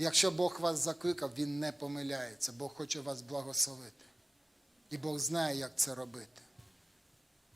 Якщо Бог вас закликав, Він не помиляється. Бог хоче вас благословити. І Бог знає, як це робити.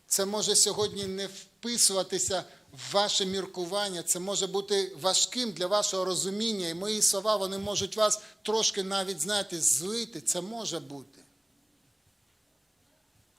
Це може сьогодні не вписуватися в ваше міркування, це може бути важким для вашого розуміння. І мої слова вони можуть вас трошки навіть, знаєте, злити. Це може бути.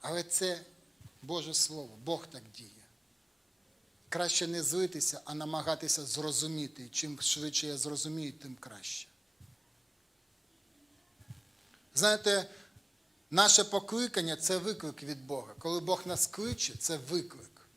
Але це Боже Слово, Бог так діє. Краще не злитися, а намагатися зрозуміти. Чим швидше я зрозумію, тим краще. Знаєте, наше покликання це виклик від Бога. Коли Бог нас кличе, це виклик.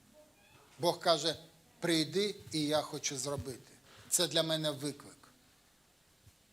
Бог каже: прийди, і я хочу зробити. Це для мене виклик.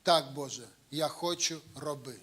Так, Боже, я хочу роби.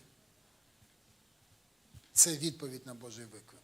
Це відповідь на Божий виклик.